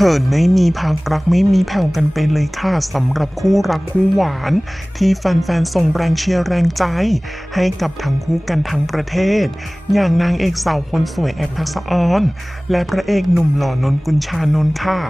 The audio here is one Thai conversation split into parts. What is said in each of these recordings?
ขินไม่มีพักรักไม่มีแผ่วกันไปเลยค่ะสำหรับคู่รักคู่หวาน ที่แฟนๆส่งแรงเชียร์แรงใจ ให้กับทั้งคู่กันทั้งประเทศ อย่างนางเอกสาวคนสวยแอปพักษออน และพระเอกหนุ่มหล่อนนกุลชานนท์ค่ะ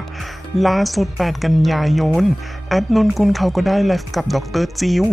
ล่าสุด 8 กันยายน แอปนนกุลเขาก็ได้ไลฟ์กับดรจิว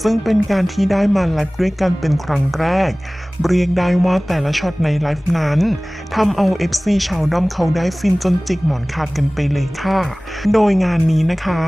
ซึ่งเป็นการที่ได้มาไลฟ์ด้วยกันเป็นครั้งแรก เรียกได้ว่าแต่ละช็อตในไลฟ์นั้นทำเอา FC ชาวด้อมเขาได้ฟินจนจิกหมอนขาดกันไปเลยค่ะ โดยงานนี้นะคะ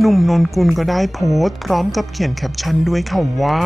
หนุ่มนนกุลก็ได้โพสต์พร้อมกับเขียนแคปชั่นด้วยค่ะว่า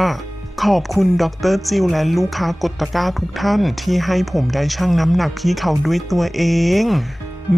ขอบคุณดรจิวและลูกค้ากดตะกร้าทุกท่านที่ให้ผมได้ชั่งน้ำหนักพี่เขาด้วยตัวเอง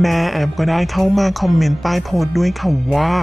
แม่แอปก็ได้เข้ามาคอมเมนต์ใต้โพสต์ด้วยค่ะว่า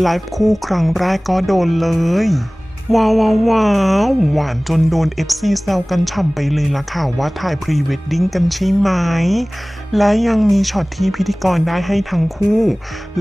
ไลฟ์คู่ครั้งแรกก็โดนเลย ว้าวว้าวาหวานจนโดน FC แซวกันฉ่ำไปเลยละค่ะว่าถ่ายพรีเวดดิ้งกันใช่ไหม และยังมีช็อตที่พิธีกรได้ให้ทั้งคู่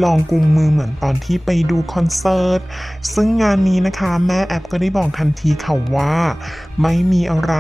ลองกุมมือเหมือนตอนที่ไปดูคอนเสิร์ต ซึ่งงานนี้นะคะแม่แอปก็ได้บอกทันทีค่ะว่า ไม่มีอะไร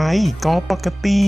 ก็ปกติ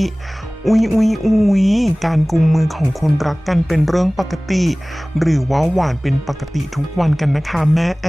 อุ๊ยอุ๊ยอุ๊ยการกุมมือของคนรักกันเป็นเรื่องปกติ หรือว่าหวานเป็นปกติทุกวันกันนะคะแม่แอ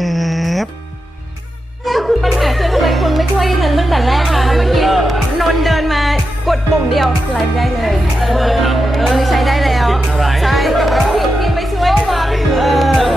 ปปัญหาคือทำไมคุณไม่ช่วยฉันตั้งแต่แรกคะเมื่อกี้นนท์เดินมากดปุ่มเดียวไลฟ์ได้เลยเออใช้ได้แล้วอะไรใช่ผิดที่ไม่ช่วยเออ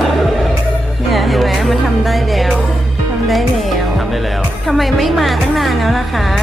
เนี่ยเห็นไหมมันทำได้แล้วทำได้แล้วทำได้แล้วทำไมไม่มาตั้งนานแล้วล่ะคะอะไร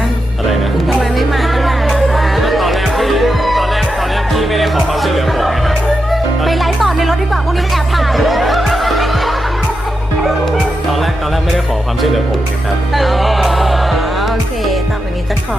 นะ ความช่วยเหลือผมไงครับเออโอเคต่อไปนี้จะขอ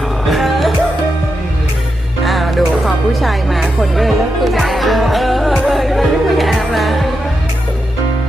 อ้าวดูขอผู้ชายมา คนก็เลยเลิกคุยกับแอปเลยเออเลยเลยไม่คุยกับแอปละ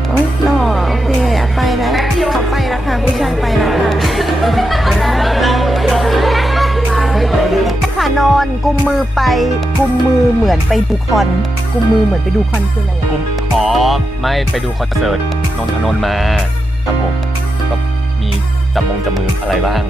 โอ๊ยหล่อโอเคอะไปแล้วเขาไปแล้วค่ะผู้ชายไปแล้วค่ะค่ะนอนกุมมือไปกุมมือเหมือนไปดูคอนกุมมือเหมือนไปดูคอนคืออะไรอะ กุมอ๋อไม่ไปดูคอนเสิร์ตนนทนนท์มาครับผมก็ มีจับมงจับมืออะไรบ้าง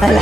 อะไร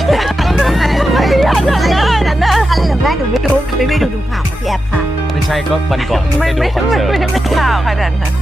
นั่นนะอะไรเหรอแม่หนูไม่รู้ไม่ไม่ดูดูข่าวค่ะพี่แอปค่ะไม่ใช่ก็วันก่อนไปดูคอนเสิร์ตไม่ไม่ข่าวขนาดนั้น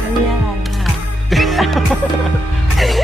ไม่อะไรค่ะ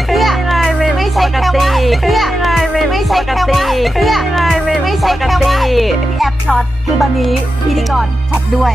ไม่ไรไม่ไม่ใช่แค่ว่าเพื่อไม่ไรไม่ไม่ใช่แค่ว่าเพื่อไม่ไรไม่ไม่ใช่แค่ว่าพี่แอปช็อตคือตอนนี้พิธีกรช็อตด้วย